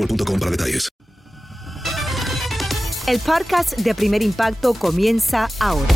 boostmobile.com para detalles. El podcast de Primer Impacto comienza ahora.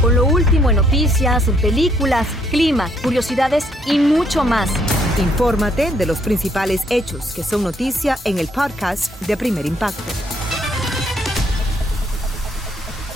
Con lo último en noticias, en películas, clima, curiosidades y mucho más. Infórmate de los principales hechos que son noticia en el podcast de Primer Impacto.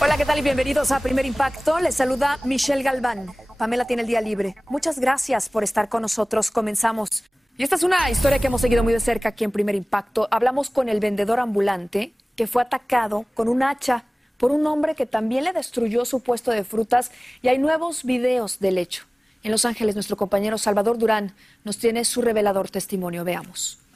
Hola, ¿qué tal? Y bienvenidos a Primer Impacto. Les saluda Michelle Galván. Pamela tiene el día libre. Muchas gracias por estar con nosotros. Comenzamos. Y esta es una historia que hemos seguido muy de cerca aquí en Primer Impacto. Hablamos con el vendedor ambulante que fue atacado con un hacha por un hombre que también le destruyó su puesto de frutas y hay nuevos videos del hecho. En Los Ángeles, nuestro compañero Salvador Durán nos tiene su revelador testimonio. Veamos.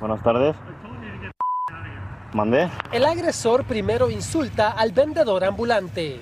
Buenas tardes. ¿Mandé? El agresor primero insulta al vendedor ambulante.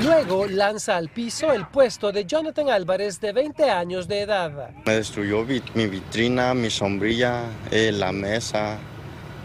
Luego lanza al piso el puesto de Jonathan Álvarez de 20 años de edad. Me destruyó mi vitrina, mi sombrilla, eh, la mesa.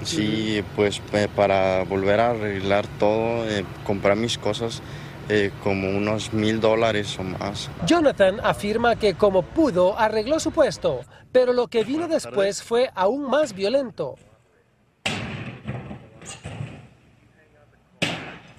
Sí, pues eh, para volver a arreglar todo, eh, comprar mis cosas, eh, como unos mil dólares o más. Jonathan afirma que como pudo arregló su puesto, pero lo que vino después fue aún más violento.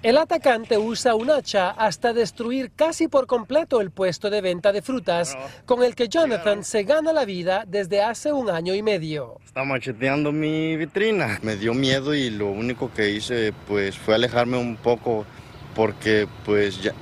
El atacante usa un hacha hasta destruir casi por completo el puesto de venta de frutas, con el que Jonathan se gana la vida desde hace un año y medio. Está macheteando mi vitrina. Me dio miedo y lo único que hice pues fue alejarme un poco porque pues ya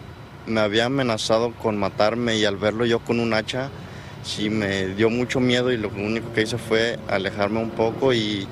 me había amenazado con matarme y al verlo yo con un hacha sí me dio mucho miedo y lo único que hice fue alejarme un poco y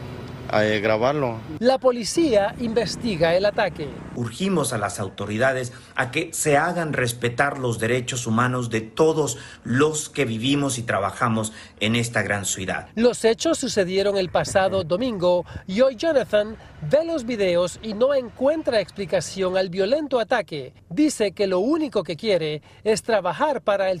eh, grabarlo. La policía investiga el ataque. Urgimos a las autoridades a que se hagan respetar los derechos humanos de todos los que vivimos y trabajamos en esta gran ciudad. Los hechos sucedieron el pasado domingo y hoy Jonathan ve los videos y no encuentra explicación al violento ataque. Dice que lo único que quiere es trabajar para el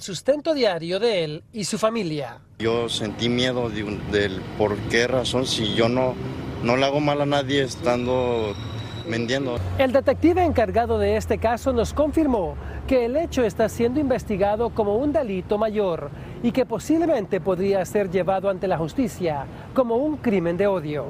sustento diario de él y su familia. Yo sentí miedo de un- del por qué razón si yo no, no le hago mal a nadie estando vendiendo. El detective encargado de este caso nos confirmó que el hecho está siendo investigado como un delito mayor y que posiblemente podría ser llevado ante la justicia como un crimen de odio.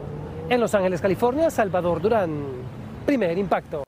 En Los Ángeles, California, Salvador Durán. Primer impacto.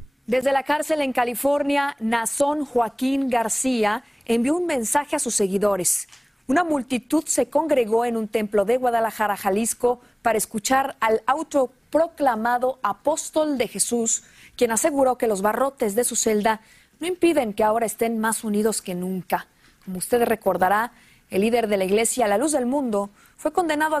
Desde la cárcel en California, Nazón Joaquín García envió un mensaje a sus seguidores. Una multitud se congregó en un templo de Guadalajara, Jalisco, para escuchar al autoproclamado apóstol de Jesús, quien aseguró que los barrotes de su celda no impiden que ahora estén más unidos que nunca. Como usted recordará, el líder de la iglesia La Luz del Mundo fue condenado a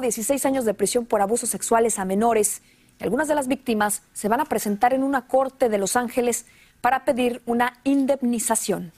16 años de prisión por abusos sexuales a menores. Y algunas de las víctimas se van a presentar en una corte de Los Ángeles para pedir una indemnización.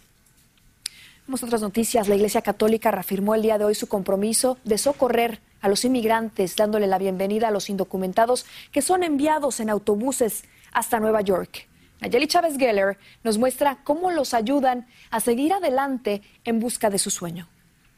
Otras noticias. La Iglesia Católica reafirmó el día de hoy su compromiso de socorrer a los inmigrantes, dándole la bienvenida a los indocumentados que son enviados en autobuses hasta Nueva York. Nayeli Chávez Geller nos muestra cómo los ayudan a seguir adelante en busca de su sueño.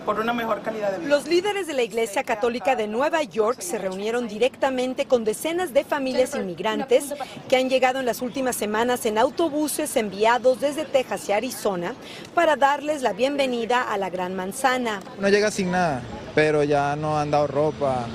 Por una mejor calidad de vida. Los líderes de la Iglesia Católica de Nueva York se reunieron directamente con decenas de familias inmigrantes que han llegado en las últimas semanas en autobuses enviados desde Texas y Arizona para darles la bienvenida a la Gran Manzana. No llega sin nada. pero ya no han dado ropa.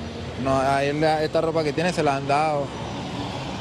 No, a él esta ropa que tiene se la han dado.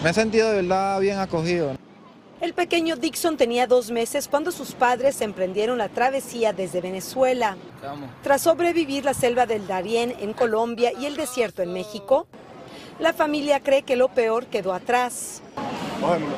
Me he sentido de verdad bien acogido. El pequeño Dixon tenía dos meses cuando sus padres emprendieron la travesía desde Venezuela. Tras sobrevivir la selva del Darién en Colombia y el desierto en México, la familia cree que lo peor quedó atrás.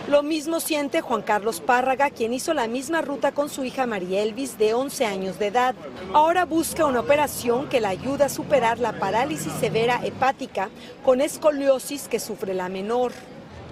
Lo mismo siente Juan Carlos Párraga, quien hizo la misma ruta con su hija María Elvis de 11 años de edad. Ahora busca una operación que la ayuda a superar la parálisis severa hepática con escoliosis que sufre la menor.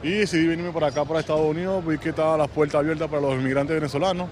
Y decidí venirme para acá, para Estados Unidos, vi que estaban las puertas abiertas para los inmigrantes venezolanos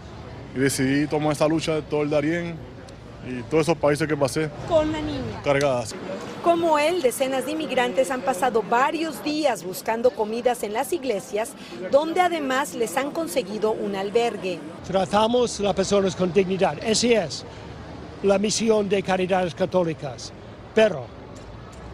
y decidí tomar esta lucha de todo el Darién y todos esos países que pasé. Con la niña. Cargadas. Como él, decenas de inmigrantes han pasado varios días buscando comidas en las iglesias, donde además les han conseguido un albergue. Tratamos a las personas con dignidad. Esa es la misión de Caridades Católicas. Pero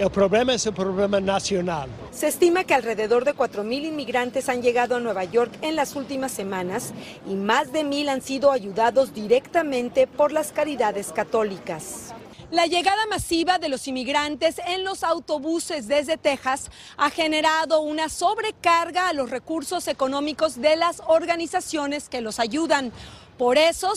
el problema es el problema nacional. Se estima que alrededor de 4.000 inmigrantes han llegado a Nueva York en las últimas semanas y más de 1.000 han sido ayudados directamente por las caridades católicas. La llegada masiva de los inmigrantes en los autobuses desde Texas ha generado una sobrecarga a los recursos económicos de las organizaciones que los ayudan. Por eso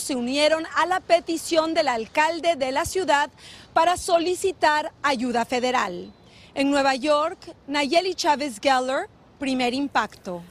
se unieron a la petición del alcalde de la ciudad para solicitar ayuda federal. En Nueva York, Nayeli Chávez Geller, primer impacto.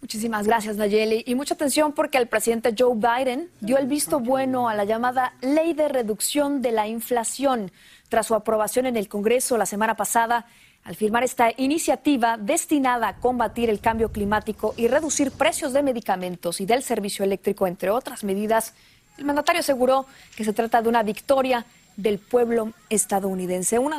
Muchísimas gracias, Nayeli. Y mucha atención porque el presidente Joe Biden dio el visto bueno a la llamada Ley de Reducción de la Inflación tras su aprobación en el Congreso la semana pasada al firmar esta iniciativa destinada a combatir el cambio climático y reducir precios de medicamentos y del servicio eléctrico, entre otras medidas, el mandatario aseguró que se trata de una victoria del pueblo estadounidense, una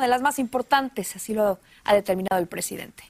de las más importantes, así lo ha determinado el presidente.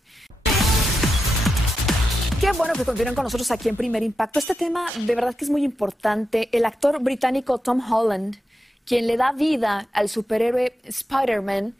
Qué bueno que continúen con nosotros aquí en Primer Impacto. Este tema de verdad que es muy importante. El actor británico Tom Holland, quien le da vida al superhéroe Spider-Man,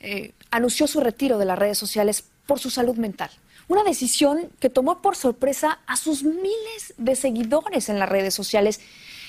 eh, anunció su retiro de las redes sociales por su salud mental. Una decisión que tomó por sorpresa a sus miles de seguidores en las redes sociales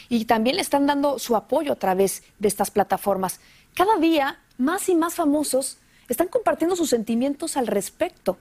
y también le están dando su apoyo a través de estas plataformas. Cada día, más y más famosos están compartiendo sus sentimientos al respecto.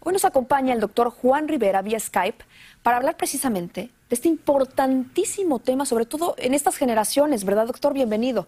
Hoy nos acompaña el doctor Juan Rivera vía Skype para hablar precisamente de este importantísimo tema, sobre todo en estas generaciones, ¿verdad, doctor? Bienvenido.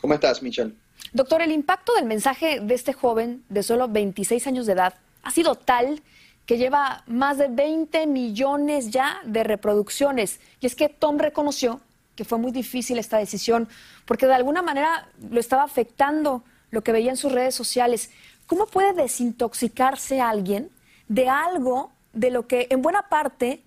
¿Cómo estás, Michelle? Doctor, el impacto del mensaje de este joven de solo 26 años de edad ha sido tal que lleva más de 20 millones ya de reproducciones. Y es que Tom reconoció que fue muy difícil esta decisión porque de alguna manera lo estaba afectando lo que veía en sus redes sociales. ¿Cómo puede desintoxicarse alguien de algo de lo que en buena parte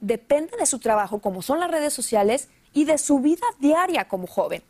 depende de su trabajo, como son las redes sociales, y de su vida diaria como joven?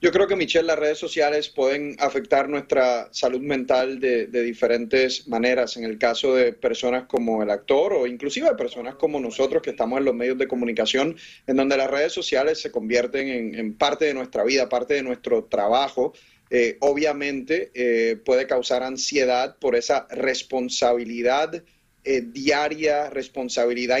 Yo creo que, Michelle, las redes sociales pueden afectar nuestra salud mental de, diferentes maneras. En el caso de personas como el actor o inclusive de personas como nosotros que estamos en los medios de comunicación, en donde las redes sociales se convierten en, parte de nuestra vida, parte de nuestro trabajo. Eh, obviamente eh, puede causar ansiedad por esa responsabilidad eh, diaria, responsabilidad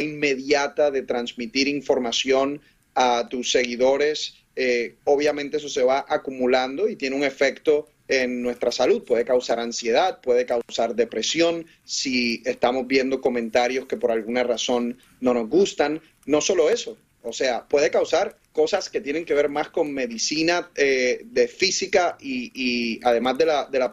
inmediata de transmitir información a tus seguidores eh, obviamente eso se va acumulando y tiene un efecto en nuestra salud. Puede causar ansiedad, puede causar depresión si estamos viendo comentarios que por alguna razón no nos gustan. No solo eso, o sea, puede causar cosas que tienen que ver más con medicina eh, de física y, y además de la, de la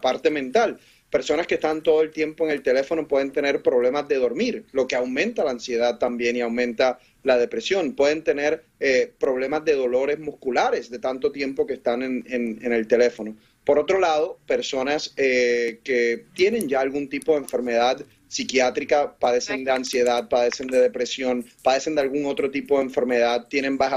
parte mental. Personas que están todo el tiempo en el teléfono pueden tener problemas de dormir, lo que aumenta la ansiedad también y aumenta la depresión. Pueden tener eh, problemas de dolores musculares de tanto tiempo que están en, el teléfono. Por otro lado, personas eh, que tienen ya algún tipo de enfermedad psiquiátrica, padecen de ansiedad, padecen de depresión, padecen de algún otro tipo de enfermedad, tienen baja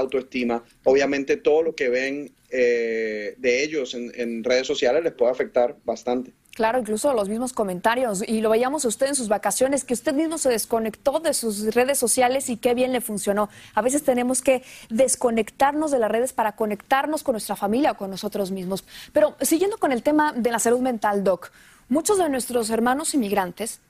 autoestima. Obviamente todo lo que ven eh, de ellos en redes sociales les puede afectar bastante. Claro, incluso los mismos comentarios. Y lo veíamos usted en sus vacaciones, que usted mismo se desconectó de sus redes sociales y qué bien le funcionó. A veces tenemos que desconectarnos de las redes para conectarnos con nuestra familia o con nosotros mismos. Pero siguiendo con el tema de la salud mental, Doc, muchos de nuestros hermanos inmigrantes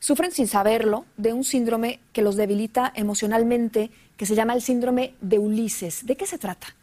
sufren sin saberlo de un síndrome que los debilita emocionalmente, que se llama el síndrome de Ulises. ¿De qué se trata?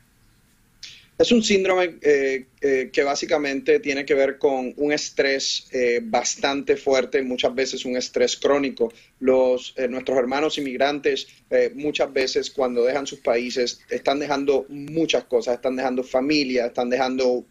Es un síndrome eh, eh, que básicamente tiene que ver con un estrés eh, bastante fuerte, muchas veces un estrés crónico. Los, eh, nuestros hermanos inmigrantes muchas veces cuando dejan sus países están dejando muchas cosas, están dejando familia, están dejando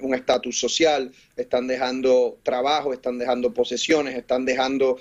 un estatus social, están dejando trabajo, están dejando posesiones, están dejando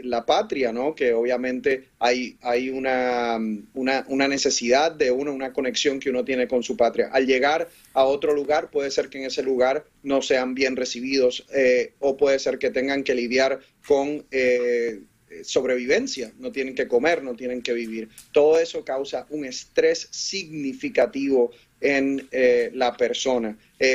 la patria, ¿no? Que obviamente hay, hay una, una, una necesidad de uno, una conexión que uno tiene con su patria. Al llegar a otro lugar, puede ser que en ese lugar no sean bien recibidos eh, o puede ser que tengan que lidiar con eh, sobrevivencia, no tienen que comer, no tienen que vivir. Todo eso causa un estrés significativo en eh, la persona.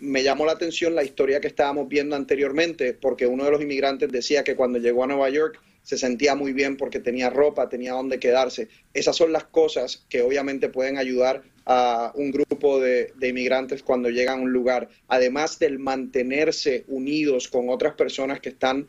me llamó la atención la historia que estábamos viendo anteriormente, porque uno de los inmigrantes decía que cuando llegó a Nueva York se sentía muy bien porque tenía ropa, tenía donde quedarse. Esas son las cosas que obviamente pueden ayudar a un grupo de, inmigrantes cuando llegan a un lugar, además del mantenerse unidos con otras personas que están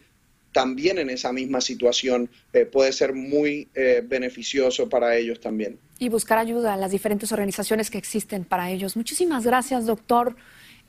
también en esa misma situación, eh, puede ser muy eh, beneficioso para ellos también. Y buscar ayuda a las diferentes organizaciones que existen para ellos. Muchísimas gracias, doctor.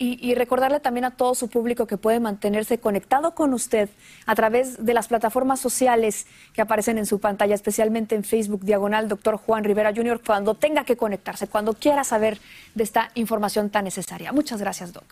Y, recordarle también a todo su público que puede mantenerse conectado con usted a través de las plataformas sociales que aparecen en su pantalla, especialmente en Facebook, diagonal Doctor Juan Rivera Jr., cuando tenga que conectarse, cuando quiera saber de esta información tan necesaria. Muchas gracias, Doc.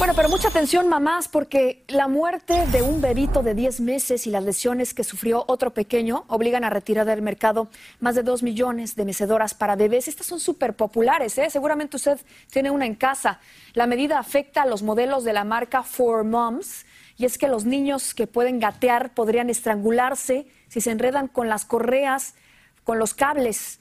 Bueno, pero mucha atención, mamás, porque la muerte de un bebito de 10 meses y las lesiones que sufrió otro pequeño obligan a retirar del mercado más de 2 millones de mecedoras para bebés. Estas son súper populares, ¿eh? Seguramente usted tiene una en casa. La medida afecta a los modelos de la marca For Moms, y es que los niños que pueden gatear podrían estrangularse si se enredan con las correas, con los cables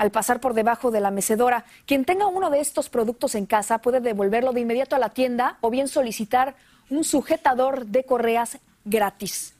al pasar por debajo de la mecedora. Quien tenga uno de estos productos en casa puede devolverlo de inmediato a la tienda o bien solicitar un sujetador de correas gratis.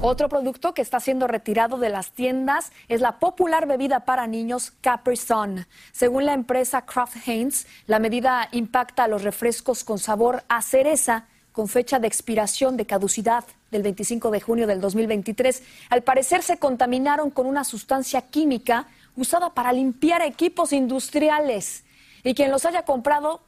Otro producto que está siendo retirado de las tiendas es la popular bebida para niños Capri Sun. Según la empresa Kraft Heinz, la medida impacta a los refrescos con sabor a cereza con fecha de expiración de caducidad del 25 de junio del 2023. Al parecer se contaminaron con una sustancia química usada para limpiar equipos industriales. Y quien los haya comprado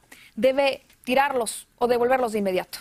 debe tirarlos o devolverlos de inmediato.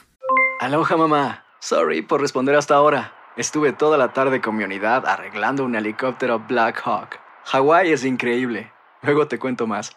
Aloha mamá. Sorry por responder hasta ahora. Estuve toda la tarde con mi unidad arreglando un helicóptero Black Hawk. Hawái es increíble. Luego te cuento más.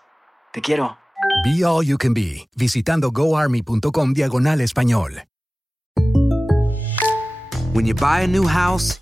Te quiero. Be All You Can Be, visitando goarmy.com diagonal español. When you buy a new house,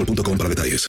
para detalles.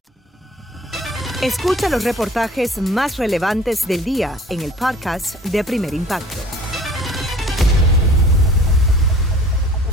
Escucha los reportajes más relevantes del día en el podcast de Primer Impacto.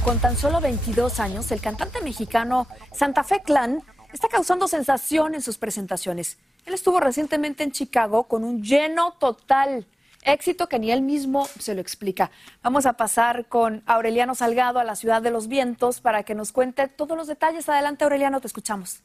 Con tan solo 22 años, el cantante mexicano Santa Fe Clan está causando sensación en sus presentaciones. Él estuvo recientemente en Chicago con un lleno total. Éxito que ni él mismo se lo explica. Vamos a pasar con Aureliano Salgado a la ciudad de los vientos para que nos cuente todos los detalles. Adelante, Aureliano, te escuchamos.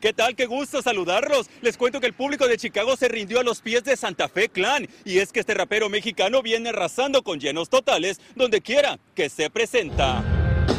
¿Qué tal? Qué gusto saludarlos. Les cuento que el público de Chicago se rindió a los pies de Santa Fe Clan. Y es que este rapero mexicano viene arrasando con llenos totales donde quiera que se presenta.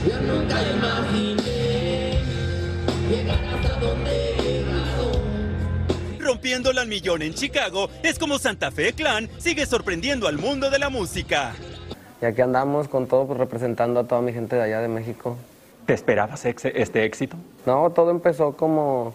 Yo nunca imaginé llegar hasta donde Rompiéndola al millón en Chicago, es como Santa Fe Clan sigue sorprendiendo al mundo de la música. Y aquí andamos con todo pues, representando a toda mi gente de allá de México. ¿Te esperabas este éxito? No, todo empezó como,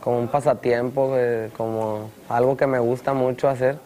como un pasatiempo, eh, como algo que me gusta mucho hacer.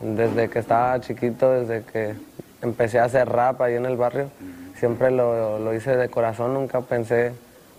Desde que estaba chiquito, desde que empecé a hacer rap ahí en el barrio. Siempre lo, lo hice de corazón, nunca pensé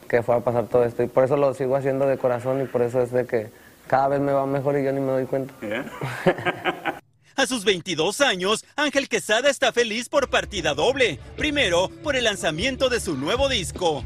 que fuera a pasar todo esto. Y por eso lo sigo haciendo de corazón y por eso es de que cada vez me va mejor y yo ni me doy cuenta. A sus 22 años, Ángel Quesada está feliz por partida doble. Primero, por el lanzamiento de su nuevo disco.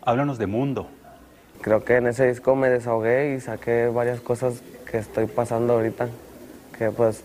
Háblanos de Mundo. Creo que en ese disco me desahogué y saqué varias cosas que estoy pasando ahorita, que pues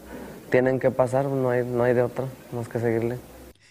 tienen que pasar, no hay, no hay de otra, más que seguirle.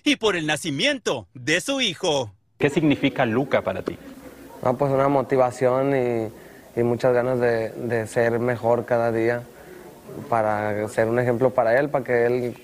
Y por el nacimiento de su hijo. ¿Qué significa Luca para ti? Ah, pues una motivación y, y muchas ganas de, de ser mejor cada día para ser un ejemplo para él, para que él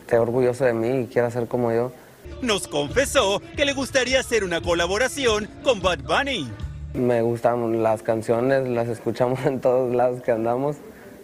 esté orgulloso de mí y quiera ser como yo. Nos confesó que le gustaría hacer una colaboración con Bad Bunny. Me gustan las canciones, las escuchamos en todos lados que andamos,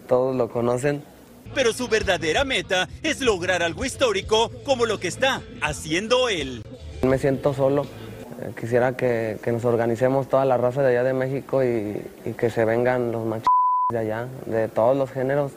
todos lo conocen. Pero su verdadera meta es lograr algo histórico como lo que está haciendo él. Me siento solo. Quisiera que, que nos organicemos toda la raza de allá de México y, y que se vengan los machos de allá, de todos los géneros,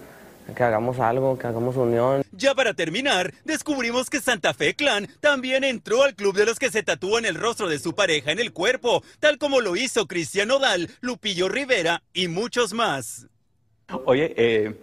que hagamos algo, que hagamos unión. Ya para terminar, descubrimos que Santa Fe Clan también entró al club de los que se tatúan el rostro de su pareja en el cuerpo, tal como lo hizo Cristian Nodal, Lupillo Rivera y muchos más. Oye, eh,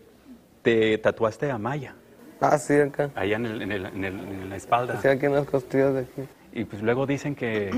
te tatuaste a Maya. Ah, sí, acá. Allá en, el- en el- en el- en la espalda. Sí, aquí en las costillas de aquí. Y pues luego dicen que,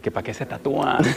que para qué se tatúan.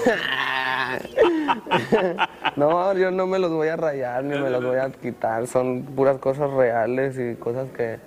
No, yo no me los voy a rayar ni me los voy a quitar. Son puras cosas reales y cosas que,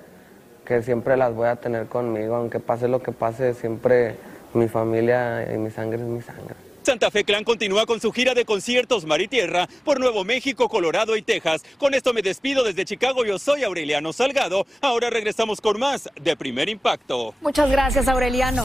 que siempre las voy a tener conmigo. Aunque pase lo que pase, siempre mi familia y mi sangre es mi sangre. Santa Fe Clan continúa con su gira de conciertos mar y tierra por Nuevo México, Colorado y Texas. Con esto me despido desde Chicago. Yo soy Aureliano Salgado. Ahora regresamos con más de Primer Impacto. Muchas gracias, Aureliano.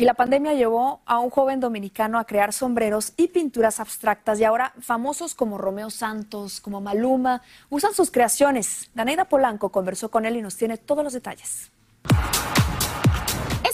Y la pandemia llevó a un joven dominicano a crear sombreros y pinturas abstractas y ahora famosos como Romeo Santos, como Maluma, usan sus creaciones. Daneida Polanco conversó con él y nos tiene todos los detalles.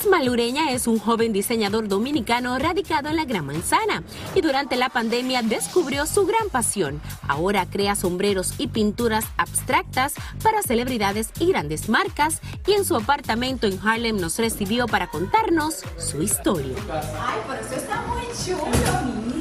Esmalureña es un joven diseñador dominicano radicado en la Gran Manzana y durante la pandemia descubrió su gran pasión. Ahora crea sombreros y pinturas abstractas para celebridades y grandes marcas y en su apartamento en Harlem nos recibió para contarnos su historia. Ay, por eso está muy chulo.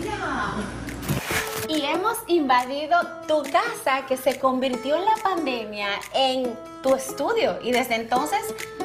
Y hemos invadido tu casa que se convirtió en la pandemia en tu estudio y desde entonces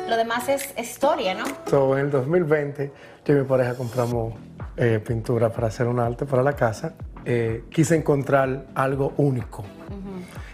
lo demás es historia, ¿no? So, en el 2020, yo y mi pareja compramos eh, pintura para hacer un arte para la casa. Eh, quise encontrar algo único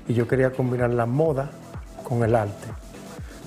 y yo quería combinar la moda con el arte.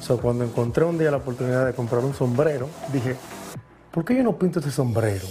So, cuando encontré un día la oportunidad de comprar un sombrero, dije, ¿por qué yo no pinto este sombrero?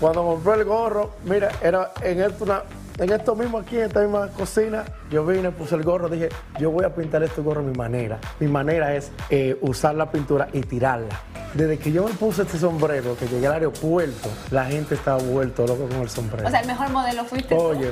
Cuando compré el gorro, mira, era en esto, una- en esto mismo aquí, en esta misma cocina, yo vine, puse el gorro, dije, yo voy a pintar este gorro a mi manera. Mi manera es eh, usar la pintura y tirarla. Desde que yo me puse este sombrero, que llegué al aeropuerto, la gente estaba vuelto loco con el sombrero. O sea, el mejor modelo fuiste tú. Oye,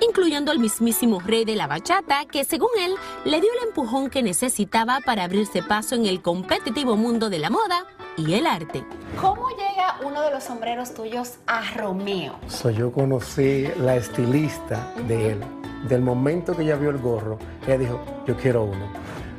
incluyendo al mismísimo rey de la bachata, que según él le dio el empujón que necesitaba para abrirse paso en el competitivo mundo de la moda y el arte. ¿Cómo llega uno de los sombreros tuyos a Romeo? So, yo conocí la estilista de él. Del momento que ella vio el gorro, ella dijo, yo quiero uno.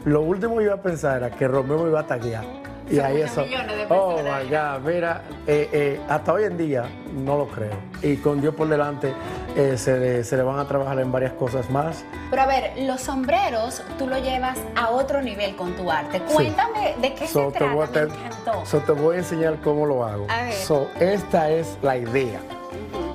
Lo último que iba a pensar era que Romeo me iba a taguear. Y Son ahí eso. millones de Oh my God, mira, eh, eh, hasta hoy en día no lo creo. Y con Dios por delante eh, se, le, se le van a trabajar en varias cosas más. Pero a ver, los sombreros tú lo llevas a otro nivel con tu arte. Cuéntame de qué So, se trata. te- Me encantó. so, te voy a enseñar cómo lo hago. A ver. So, esta es la idea.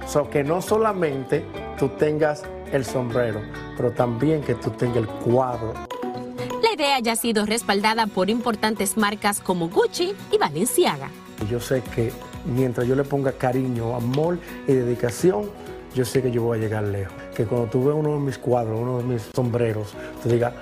So, que no solamente tú tengas el sombrero, pero también que tú tengas el cuadro. Idea ya ha sido respaldada por importantes marcas como Gucci y Balenciaga. Yo sé que mientras yo le ponga cariño, amor y dedicación, yo sé que yo voy a llegar lejos. Que cuando tú veas uno de mis cuadros, uno de mis sombreros, tú digas,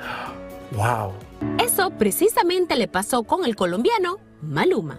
wow. Eso precisamente le pasó con el colombiano Maluma.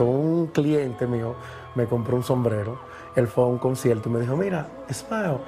Un cliente mío me compró un sombrero, él fue a un concierto y me dijo, mira, Smile,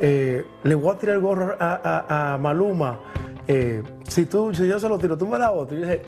eh, le voy a tirar el gorro a, a- a Maluma. Eh, si, tú, si yo se lo tiro, tú me das otro. Y yo dije,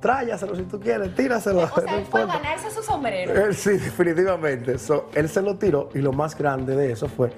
tráyaselo si tú quieres, tíraselo. O sea, él fue a importa". ganarse su sombrero. Él sí, definitivamente. So, él se lo tiró y lo más grande de eso fue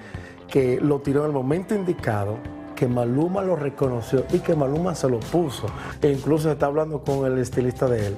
que lo tiró en el momento indicado, que Maluma lo reconoció y que Maluma se lo puso. E incluso está hablando con el estilista de él.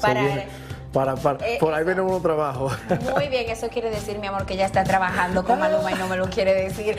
Para- viene- para, para- Eh, por ahí viene uno trabajo. Muy bien, eso quiere decir, mi amor, que ya está trabajando con Maluma y no me lo quiere decir.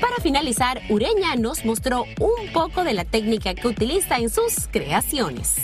Para finalizar, Ureña nos mostró un poco de la técnica que utiliza en sus creaciones.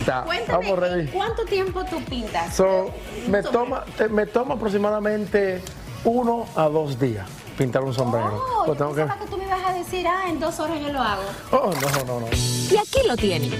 Está, Cuéntame, vamos. ¿cuánto tiempo tú pintas? So, me, toma, eh, me toma aproximadamente uno a dos días pintar un sombrero. Oh, Pues yo tengo que- pensaba que tú me ibas a decir, ah, en dos horas yo lo hago. Oh, no, no, no. Y aquí lo tienen.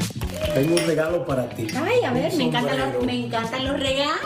Tengo un regalo para ti. Ay, a ver, me encantan, los, sombrero. me encantan los regalos.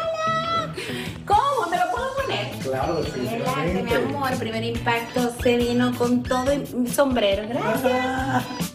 ¿Cómo? ¿Me lo puedo poner? Claro, Adelante, mi amor. Primer impacto se vino con todo y sombrero. Gracias.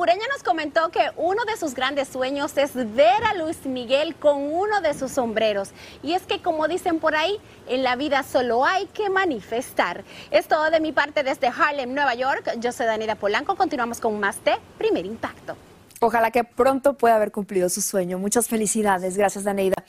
Ureña nos comentó que uno de sus grandes sueños es ver a Luis Miguel con uno de sus sombreros. Y es que, como dicen por ahí, en la vida solo hay que manifestar. Es todo de mi parte desde Harlem, Nueva York. Yo soy Danida Polanco. Continuamos con más de Primer Impacto. Ojalá que pronto pueda haber cumplido su sueño. Muchas felicidades. Gracias, Daneida.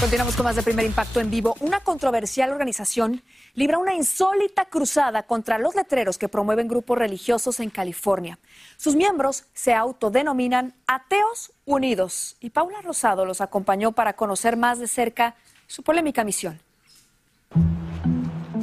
Continuamos con más de Primer Impacto en vivo. Una controversial organización libra una insólita cruzada contra los letreros que promueven grupos religiosos en California. Sus miembros se autodenominan Ateos Unidos y Paula Rosado los acompañó para conocer más de cerca su polémica misión.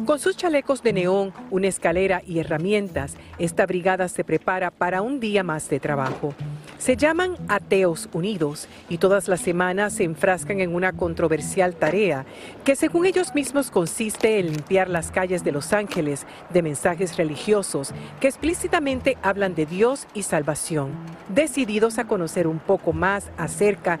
Con sus chalecos de neón, una escalera y herramientas, esta brigada se prepara para un día más de trabajo. Se llaman Ateos Unidos y todas las semanas se enfrascan en una controversial tarea que según ellos mismos consiste en limpiar las calles de Los Ángeles de mensajes religiosos que explícitamente hablan de Dios y salvación. Decididos a conocer un poco más acerca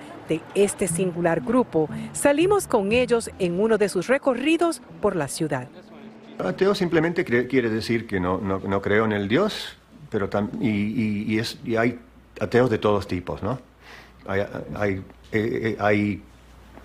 de este singular grupo, salimos con ellos en uno de sus recorridos por la ciudad. Ateo simplemente quiere decir que no, no, no creo en el Dios, pero y, y- y y hay ateos de todos tipos, ¿no? Hay, hay, eh, eh,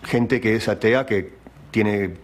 gente que es atea que tiene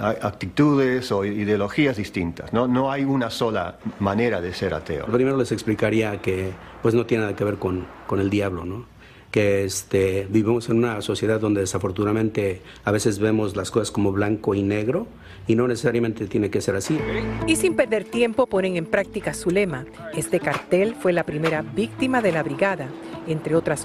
actitudes o ideologías distintas, ¿no? No hay una sola manera de ser ateo. Primero les explicaría que pues no tiene nada que ver con, con el diablo, ¿no? Que este, vivimos en una sociedad donde desafortunadamente a veces vemos las cosas como blanco y negro y no necesariamente tiene que ser así. Y sin perder tiempo ponen en práctica su lema. Este cartel fue la primera víctima de la brigada. Entre otras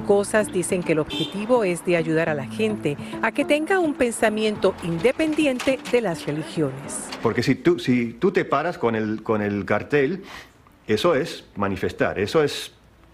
cosas, dicen que el objetivo es de ayudar a la gente a que tenga un pensamiento independiente de las religiones. Porque si tú, si tú te paras con el, con el cartel, eso es manifestar, eso es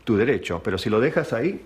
tu derecho, pero si lo dejas ahí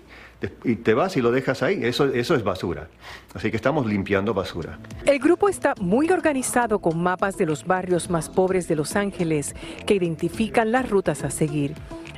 y te vas y lo dejas ahí, eso, eso es basura. Así que estamos limpiando basura. El grupo está muy organizado con mapas de los barrios más pobres de Los Ángeles que identifican las rutas a seguir.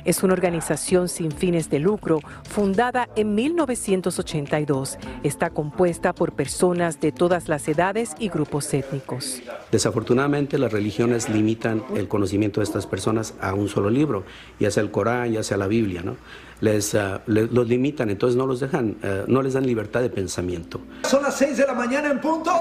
Es una organización sin fines de lucro fundada en 1982. Está compuesta por personas de todas las edades y grupos étnicos. Desafortunadamente las religiones limitan el conocimiento de estas personas a un solo libro, ya sea el Corán, ya sea la Biblia, ¿no? Les, ah, los limitan, entonces no los dejan, eh, no les dan libertad de pensamiento. Son las 6 de la mañana en punto.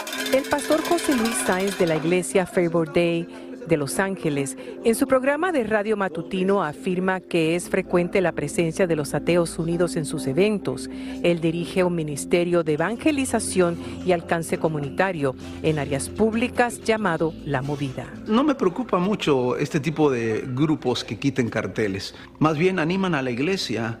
El pastor José Luis Sáenz de la iglesia Favor Day de Los Ángeles, en su programa de radio matutino afirma que es frecuente la presencia de los ateos unidos en sus eventos. Él dirige un ministerio de evangelización y alcance comunitario en áreas públicas llamado La Movida. No me preocupa mucho este tipo de grupos que quiten carteles. Más bien animan a la iglesia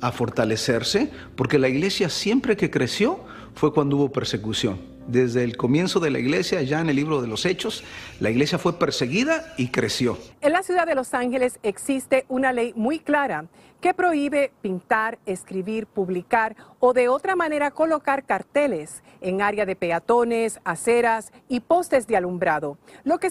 a fortalecerse, porque la iglesia siempre que creció fue cuando hubo persecución. Desde el comienzo de la iglesia, ya en el libro de los Hechos, la iglesia fue perseguida y creció. En la ciudad de Los Ángeles existe una ley muy clara que prohíbe pintar, escribir, publicar o de otra manera colocar carteles en área de peatones, aceras y postes de alumbrado. Lo que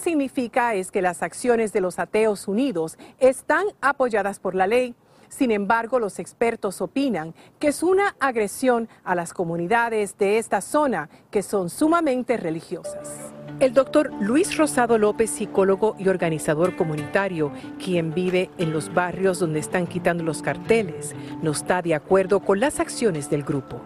significa es que las acciones de los ateos unidos están apoyadas por la ley. Sin embargo, los expertos opinan que es una agresión a las comunidades de esta zona que son sumamente religiosas. El doctor Luis Rosado López, psicólogo y organizador comunitario, quien vive en los barrios donde están quitando los carteles, no está de acuerdo con las acciones del grupo.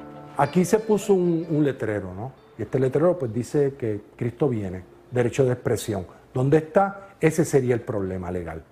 Aquí se puso un, letrero, ¿no? Y este letrero pues dice que Cristo viene, derecho de expresión. ¿Dónde está? Ese sería el problema legal.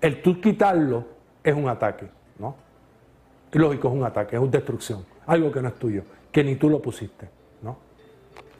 El tú quitarlo es un ataque, ¿no? Lógico, es un ataque, es una destrucción. Algo que no es tuyo, que ni tú lo pusiste, ¿no?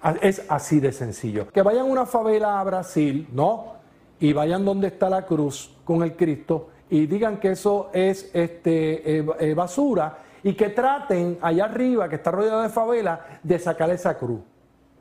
A- Es así de sencillo. Que vayan a una favela a Brasil, ¿no? y vayan donde está la cruz con el Cristo y digan que eso es este, eh, eh, basura y que traten allá arriba, que está rodeado de favela, de sacar esa cruz.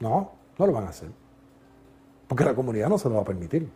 No, no lo van a hacer. Porque la comunidad no se lo va a permitir.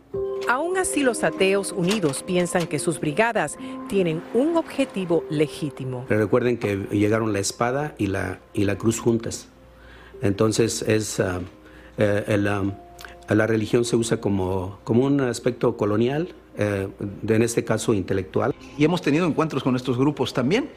Aún así, los ateos unidos piensan que sus brigadas tienen un objetivo legítimo. Pero recuerden que llegaron la espada y la, y la cruz juntas. Entonces, es, eh, el, ah, la religión se usa como, como un aspecto colonial, eh, en este caso intelectual. Y hemos tenido encuentros con estos grupos también.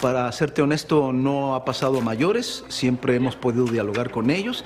Para serte honesto, no ha pasado a mayores, siempre hemos podido dialogar con ellos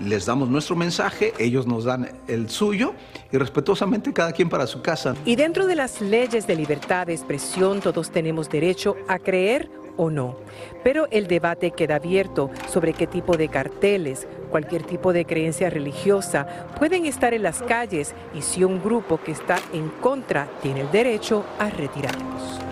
les damos nuestro mensaje, ellos nos dan el suyo y respetuosamente cada quien para su casa. Y dentro de las leyes de libertad de expresión todos tenemos derecho a creer o no. Pero el debate queda abierto sobre qué tipo de carteles, cualquier tipo de creencia religiosa pueden estar en las calles y si un grupo que está en contra tiene el derecho a retirarlos.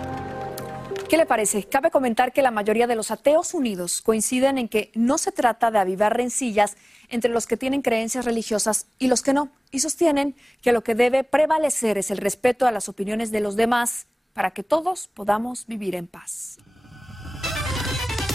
¿Qué le parece? Cabe comentar que la mayoría de los ateos unidos coinciden en que no se trata de avivar rencillas entre los que tienen creencias religiosas y los que no, y sostienen que lo que debe prevalecer es el respeto a las opiniones de los demás para que todos podamos vivir en paz.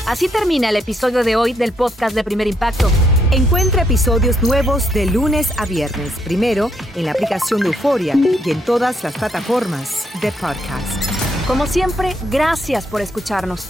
Así termina el episodio de hoy del podcast de Primer Impacto. Encuentra episodios nuevos de lunes a viernes, primero en la aplicación de Euforia y en todas las plataformas de podcast. Como siempre, gracias por escucharnos.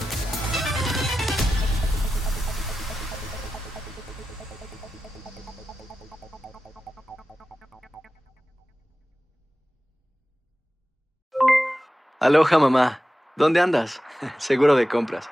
Aloha mamá, ¿dónde andas? Seguro de compras.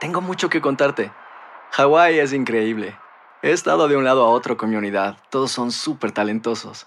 Tengo mucho que contarte. Hawái es increíble. He estado de un lado a otro con mi unidad. Todos son súper talentosos.